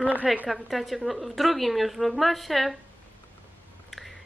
No hejka, witajcie w, w drugim już vlogmasie.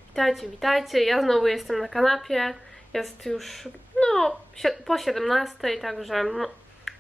Witajcie, witajcie. Ja znowu jestem na kanapie. Jest już no sie- po 17, także no,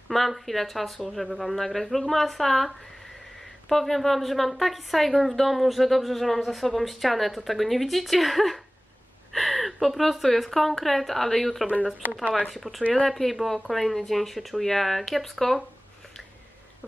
mam chwilę czasu, żeby wam nagrać vlogmasa. Powiem wam, że mam taki Saigon w domu, że dobrze, że mam za sobą ścianę, to tego nie widzicie. Po prostu jest konkret, ale jutro będę sprzątała, jak się poczuję lepiej, bo kolejny dzień się czuję kiepsko.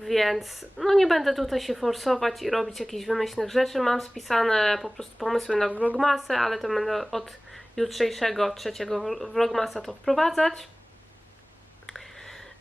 Więc no nie będę tutaj się forsować i robić jakichś wymyślnych rzeczy. Mam spisane po prostu pomysły na vlogmasy, ale to będę od jutrzejszego, trzeciego vl- vlogmasa to wprowadzać.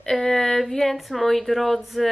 Yy, więc moi drodzy,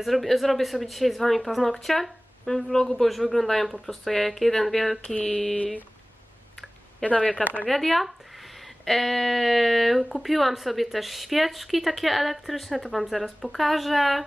zrobię, zrobię sobie dzisiaj z Wami paznokcie w vlogu, bo już wyglądają po prostu jak jeden wielki, jedna wielka tragedia. Yy, kupiłam sobie też świeczki takie elektryczne, to Wam zaraz pokażę.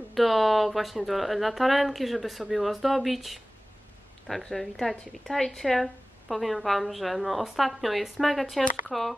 Do właśnie do latarenki, żeby sobie ozdobić. Także witajcie, witajcie. Powiem Wam, że no ostatnio jest mega ciężko.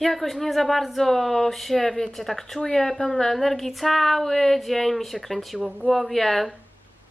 Jakoś nie za bardzo się, wiecie, tak czuję, pełna energii. Cały dzień mi się kręciło w głowie.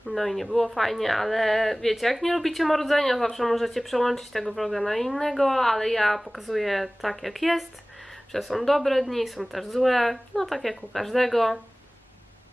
No i nie było fajnie, ale wiecie, jak nie lubicie marudzenia, zawsze możecie przełączyć tego vloga na innego, ale ja pokazuję tak jak jest, że są dobre dni, są też złe, no tak jak u każdego.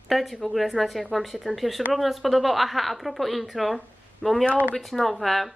Dajcie w ogóle znać, jak Wam się ten pierwszy nas spodobał. Aha, a propos intro, bo miało być nowe.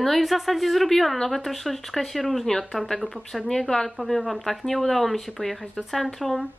No i w zasadzie zrobiłam nowe, troszeczkę się różni od tamtego poprzedniego, ale powiem Wam tak, nie udało mi się pojechać do centrum.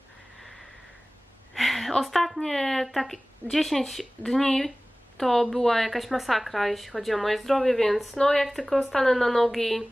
Ostatnie tak 10 dni to była jakaś masakra, jeśli chodzi o moje zdrowie, więc no jak tylko stanę na nogi,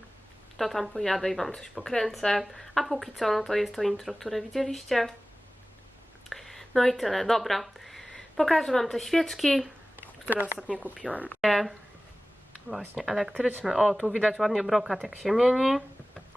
to tam pojadę i Wam coś pokręcę. A póki co, no to jest to intro, które widzieliście. No i tyle, dobra. Pokażę Wam te świeczki, które ostatnio kupiłam. E, Właśnie, elektryczne. O, tu widać ładnie brokat, jak się mieni.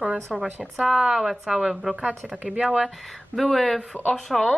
One są właśnie całe, całe w brokacie, takie białe. Były w Auchan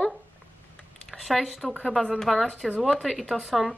6 sztuk chyba za 12 zł i to są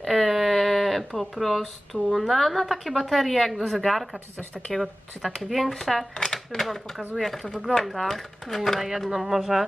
e, po prostu na, na takie baterie jak do zegarka, czy coś takiego, czy takie większe. Już Wam pokazuję, jak to wygląda. No i na jedną może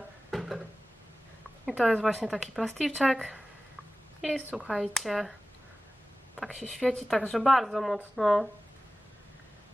i to jest właśnie taki plasticzek. I słuchajcie, tak się świeci, także bardzo mocno.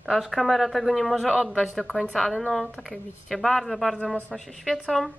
To aż kamera tego nie może oddać do końca, ale no, tak jak widzicie, bardzo, bardzo mocno się świecą.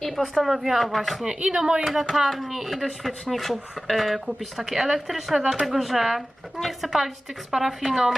I postanowiłam właśnie i do mojej latarni, i do świeczników y, kupić takie elektryczne, dlatego że nie chcę palić tych z parafiną. Y,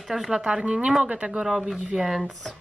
I też w latarni nie mogę tego robić, więc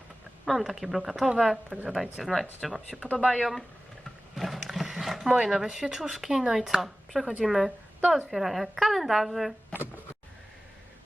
Mam takie brokatowe, także dajcie znać, czy Wam się podobają. Moje nowe świeczuszki, no i co? Przechodzimy do otwierania kalendarzy.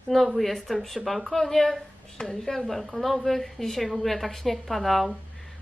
Znowu jestem przy balkonie, przy drzwiach balkonowych. Dzisiaj w ogóle tak śnieg padał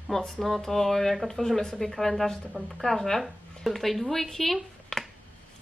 mocno, to jak otworzymy sobie kalendarz, to Wam pokażę. Do tej dwójki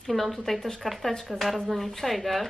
i mam tutaj też karteczkę, zaraz do niej przejdę.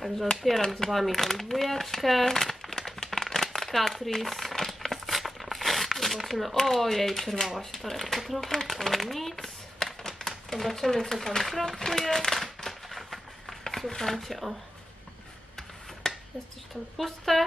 Także otwieram z Wami tą dwójeczkę. Catrice. Zobaczymy. Ojej, przerwała się torebka trochę, to nic. Zobaczymy, co tam w środku jest. Słuchajcie, o. Jest coś tam puste.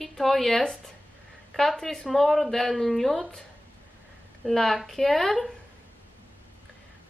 I to jest Catrice More Than Nude Lakier,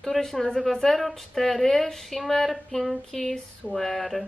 który się nazywa 04 Shimmer Pinky Swear.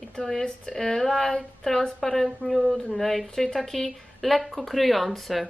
I to jest e, light transparent nude nail, czyli taki lekko kryjący.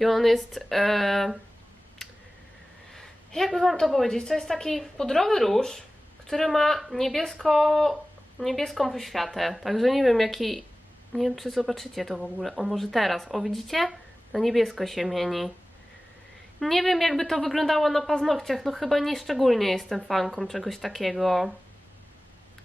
I on jest. E, jakby wam to powiedzieć? To jest taki pudrowy róż, który ma niebiesko, niebieską poświatę. Także nie wiem jaki. Nie wiem, czy zobaczycie to w ogóle. O, może teraz. O, widzicie? Na niebiesko się mieni. Nie wiem, jakby to wyglądało na paznokciach. No, chyba nie szczególnie jestem fanką czegoś takiego.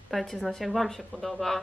Dajcie znać, jak Wam się podoba.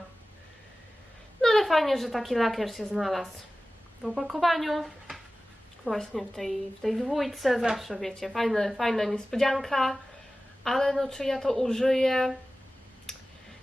No ale fajnie, że taki lakier się znalazł w opakowaniu. Właśnie w tej, w tej dwójce. Zawsze wiecie, fajne, fajna niespodzianka. Ale no, czy ja to użyję?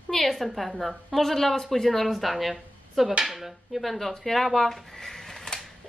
Nie jestem pewna. Może dla Was pójdzie na rozdanie. Zobaczymy. Nie będę otwierała.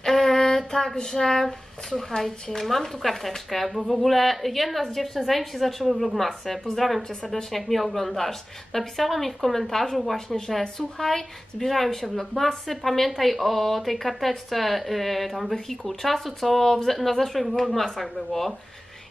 E, także słuchajcie, mam tu karteczkę, bo w ogóle jedna z dziewczyn, zanim się zaczęły vlogmasy, pozdrawiam Cię serdecznie, jak mnie oglądasz, napisała mi w komentarzu właśnie, że słuchaj, zbliżają się vlogmasy, pamiętaj o tej karteczce, y, tam wehikuł czasu, co w, na zeszłych vlogmasach było.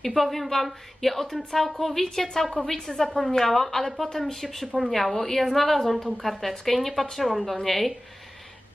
I powiem Wam, ja o tym całkowicie, całkowicie zapomniałam, ale potem mi się przypomniało i ja znalazłam tą karteczkę i nie patrzyłam do niej.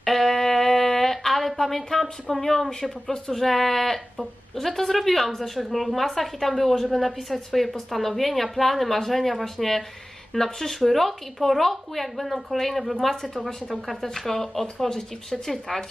Eee, ale pamiętałam, przypomniało mi się po prostu, że, po, że to zrobiłam w zeszłych vlogmasach i tam było, żeby napisać swoje postanowienia, plany, marzenia właśnie na przyszły rok i po roku, jak będą kolejne vlogmasy, to właśnie tą karteczkę otworzyć i przeczytać.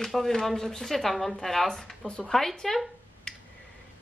I powiem Wam, że przeczytam Wam teraz. Posłuchajcie.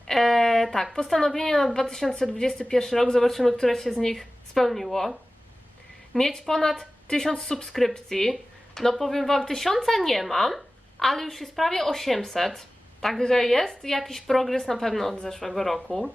Eee, tak, postanowienia na 2021 rok, zobaczymy, które się z nich spełniło. Mieć ponad 1000 subskrypcji. No powiem Wam, tysiąca nie mam, ale już jest prawie 800. Także jest jakiś progres na pewno od zeszłego roku.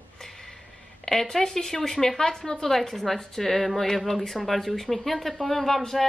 E, częściej się uśmiechać, no to dajcie znać, czy moje vlogi są bardziej uśmiechnięte. Powiem Wam, że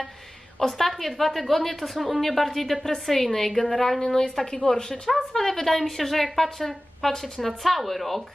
ostatnie dwa tygodnie to są u mnie bardziej depresyjne i generalnie no jest taki gorszy czas, ale wydaje mi się, że jak patrzę, patrzeć na cały rok,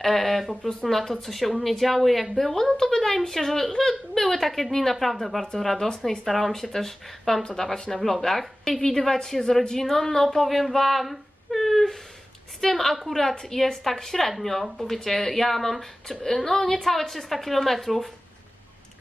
e, po prostu na to, co się u mnie działo, jak było, no to wydaje mi się, że, że były takie dni naprawdę bardzo radosne i starałam się też Wam to dawać na vlogach. I widywać się z rodziną, no powiem Wam, mm, z tym akurat jest tak średnio, bo wiecie, ja mam no niecałe 300 kilometrów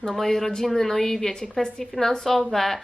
do mojej rodziny, no i wiecie, kwestie finansowe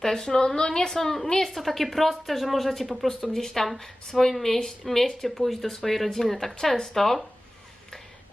też, no, no nie są, nie jest to takie proste, że możecie po prostu gdzieś tam w swoim mieś- mieście pójść do swojej rodziny tak często.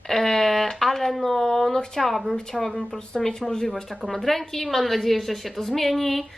E, ale no, no chciałabym, chciałabym po prostu mieć możliwość taką od ręki. Mam nadzieję, że się to zmieni,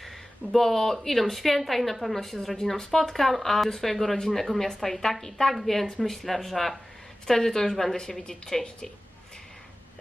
bo idą święta i na pewno się z rodziną spotkam, a do swojego rodzinnego miasta i tak, i tak, więc myślę, że wtedy to już będę się widzieć częściej.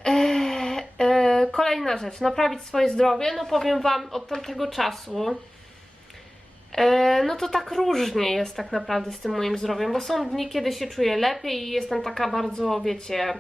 E, e, kolejna rzecz, naprawić swoje zdrowie. No powiem Wam, od tamtego czasu E, no to tak różnie jest tak naprawdę z tym moim zdrowiem, bo są dni, kiedy się czuję lepiej i jestem taka bardzo, wiecie,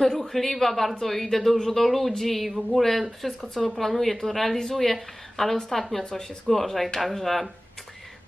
ruchliwa, bardzo idę dużo do ludzi i w ogóle wszystko, co planuję, to realizuję, ale ostatnio coś jest gorzej, także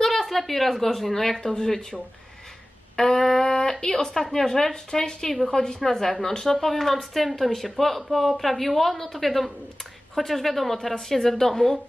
no raz lepiej, raz gorzej, no jak to w życiu. E, I ostatnia rzecz, częściej wychodzić na zewnątrz. No powiem Wam, z tym to mi się po, poprawiło, no to wiadomo, chociaż wiadomo, teraz siedzę w domu,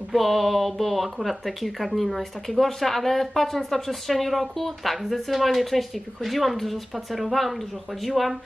bo, bo akurat te kilka dni no, jest takie gorsze, ale patrząc na przestrzeni roku, tak, zdecydowanie częściej wychodziłam, dużo spacerowałam, dużo chodziłam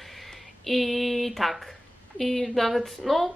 i tak. I nawet, no,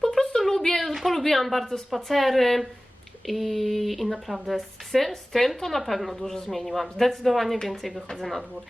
po prostu lubię, polubiłam bardzo spacery i, i naprawdę z, tym- z tym to na pewno dużo zmieniłam. Zdecydowanie więcej wychodzę na dwór.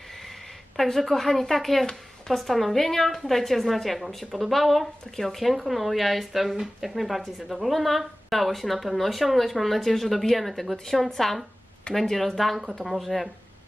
Także kochani, takie postanowienia. Dajcie znać, jak Wam się podobało. Takie okienko, no ja jestem jak najbardziej zadowolona. Udało się na pewno osiągnąć. Mam nadzieję, że dobijemy tego tysiąca. Będzie rozdanko, to może,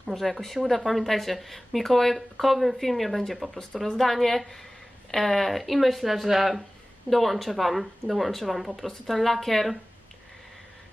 może jakoś się uda. Pamiętajcie, w mikołajkowym filmie będzie po prostu rozdanie. E, I myślę, że dołączę Wam, dołączę Wam po prostu ten lakier.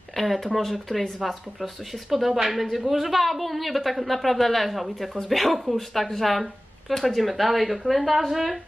E, to może którejś z Was po prostu się spodoba i będzie go używała, bo u mnie by tak naprawdę leżał i tylko zbierał kurz, także przechodzimy dalej do kalendarzy. E,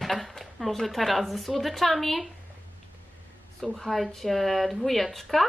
może teraz ze słodyczami. Słuchajcie, dwójeczka.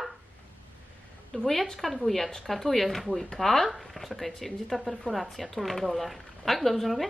Dwójeczka, dwójeczka. Tu jest dwójka. Czekajcie, gdzie ta perforacja? Tu na dole. Tak? Dobrze robię?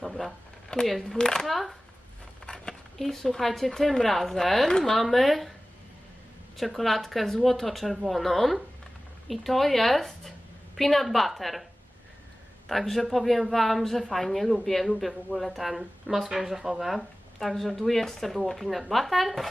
Dobra. Tu jest dwójka. I słuchajcie, tym razem mamy czekoladkę złoto-czerwoną. I to jest peanut butter. Także powiem Wam, że fajnie, lubię, lubię w ogóle ten masło orzechowe. Także w dwójeczce było peanut butter.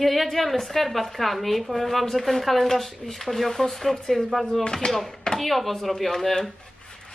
Je- Jedziemy z herbatkami. Powiem Wam, że ten kalendarz, jeśli chodzi o konstrukcję, jest bardzo kijowo, kijowo zrobiony.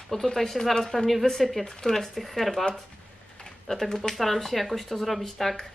Bo tutaj się zaraz pewnie wysypie któreś z tych herbat. Dlatego postaram się jakoś to zrobić tak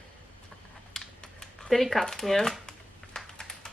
delikatnie.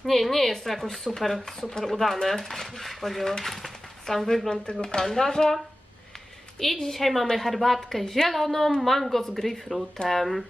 Nie, nie jest to jakoś super, super udane, jeśli chodzi o sam wygląd tego kalendarza. I dzisiaj mamy herbatkę zieloną, mango z grejpfrutem.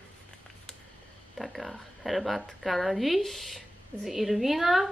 Taka herbatka na dziś z Irwina.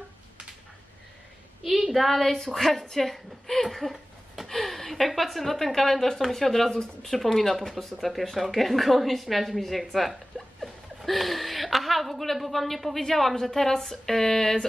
I dalej, słuchajcie, jak patrzę na ten kalendarz, to mi się od razu przypomina po prostu to pierwsze okienko i śmiać mi się chce. Aha, w ogóle, bo wam nie powiedziałam, że teraz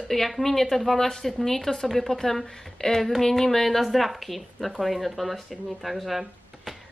e, jak minie te 12 dni, to sobie potem e, wymienimy na zdrabki na kolejne 12 dni, także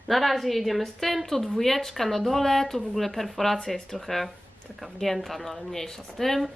na razie jedziemy z tym, tu dwójeczka na dole, tu w ogóle perforacja jest trochę taka wgięta, no ale mniejsza z tym.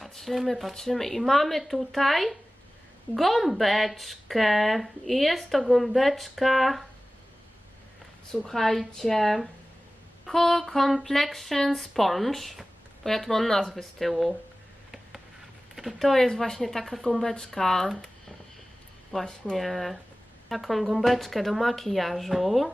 Patrzymy, patrzymy i mamy tutaj gąbeczkę i jest to gąbeczka, słuchajcie, Cool Complexion Sponge, bo ja tu mam nazwy z tyłu. I to jest właśnie taka gąbeczka, właśnie taką gąbeczkę do makijażu.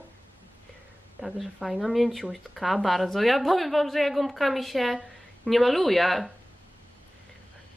Także fajna, mięciutka, bardzo. Ja powiem wam, że ja gąbkami się nie maluję.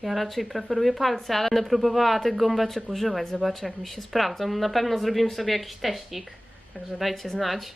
Ja raczej preferuję palce, ale będę próbowała tych gąbeczek używać. Zobaczę jak mi się sprawdzą. Na pewno zrobimy sobie jakiś teścik, także dajcie znać.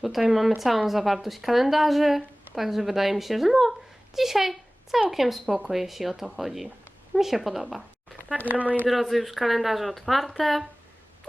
Tutaj mamy całą zawartość kalendarzy, także wydaje mi się, że no dzisiaj całkiem spoko, jeśli o to chodzi. Mi się podoba. Także moi drodzy, już kalendarze otwarte.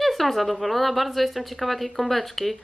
Jestem zadowolona, bardzo jestem ciekawa tej gąbeczki.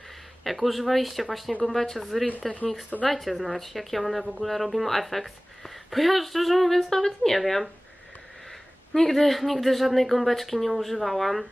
Jak używaliście właśnie gąbeczek z Real Techniques, to dajcie znać, jaki one w ogóle robią efekt. Bo ja szczerze mówiąc nawet nie wiem. Nigdy, nigdy żadnej gąbeczki nie używałam.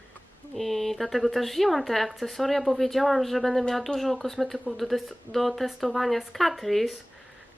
I dlatego też wzięłam te akcesoria, bo wiedziałam, że będę miała dużo kosmetyków do, do testowania z Catrice,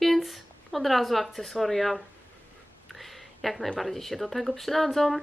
więc od razu akcesoria jak najbardziej się do tego przydadzą.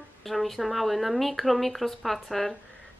Iść na mały, na mikro, mikro spacer.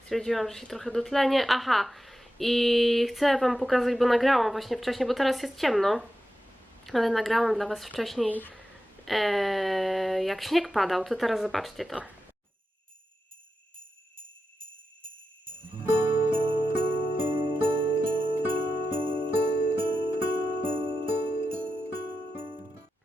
Stwierdziłam, że się trochę dotlenię. Aha, i chcę Wam pokazać, bo nagrałam właśnie wcześniej, bo teraz jest ciemno, ale nagrałam dla Was wcześniej, e, jak śnieg padał, to teraz zobaczcie to.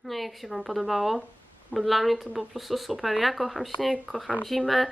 No jak się Wam podobało? Bo dla mnie to po prostu super. Ja kocham śnieg, kocham zimę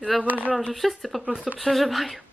i zauważyłam, że wszyscy po prostu przeżywają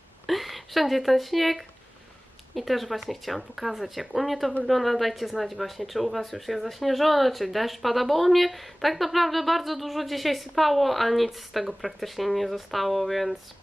wszędzie ten śnieg. I też właśnie chciałam pokazać, jak u mnie to wygląda. Dajcie znać właśnie, czy u Was już jest zaśnieżone, czy deszcz pada, bo u mnie tak naprawdę bardzo dużo dzisiaj sypało, a nic z tego praktycznie nie zostało, więc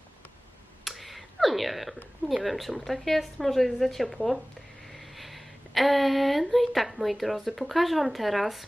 no nie wiem. Nie wiem, czemu tak jest. Może jest za ciepło. Eee, no i tak, moi drodzy, pokażę Wam teraz.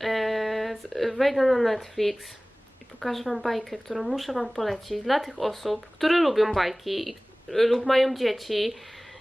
Eee, wejdę na Netflix pokażę Wam bajkę, którą muszę Wam polecić dla tych osób, które lubią bajki i, lub mają dzieci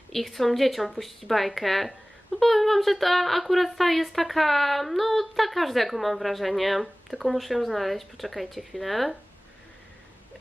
i chcą dzieciom puścić bajkę. Bo powiem Wam, że ta akurat ta jest taka, no dla każdego mam wrażenie. Tylko muszę ją znaleźć, poczekajcie chwilę.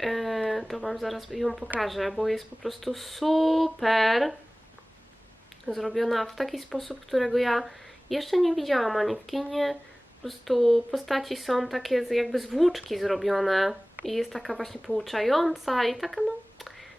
Eee, to Wam zaraz ją pokażę, bo jest po prostu super zrobiona w taki sposób, którego ja jeszcze nie widziałam ani w kinie. Po prostu postaci są takie jakby z włóczki zrobione i jest taka właśnie pouczająca i taka no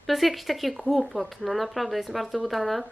bez jakichś takich głupot, no naprawdę jest bardzo udana.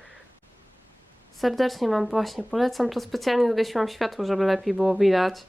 Serdecznie Wam właśnie polecam, to specjalnie zgasiłam światło, żeby lepiej było widać.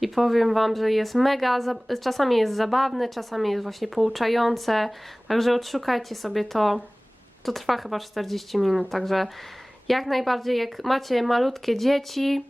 I powiem Wam, że jest mega, za- czasami jest zabawne, czasami jest właśnie pouczające, także odszukajcie sobie to. To trwa chyba 40 minut, także jak najbardziej jak macie malutkie dzieci,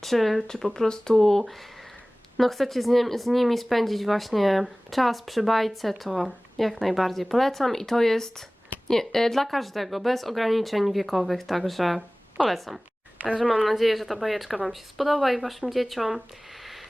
czy, czy po prostu no chcecie z, z nimi spędzić właśnie czas przy bajce, to jak najbardziej polecam i to jest nie, e, dla każdego, bez ograniczeń wiekowych, także polecam. Także mam nadzieję, że ta bajeczka Wam się spodoba i Waszym dzieciom.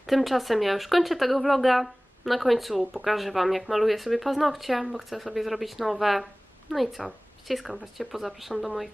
Tymczasem ja już kończę tego vloga. Na końcu pokażę Wam, jak maluję sobie paznokcie, bo chcę sobie zrobić nowe. No i co? Ściskam Was ciepło, zapraszam do moich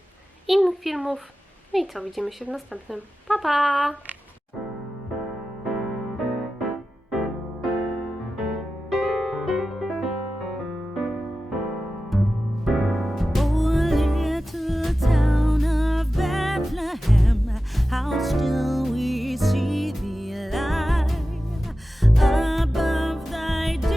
innych filmów. No i co? Widzimy się w następnym. Pa, pa!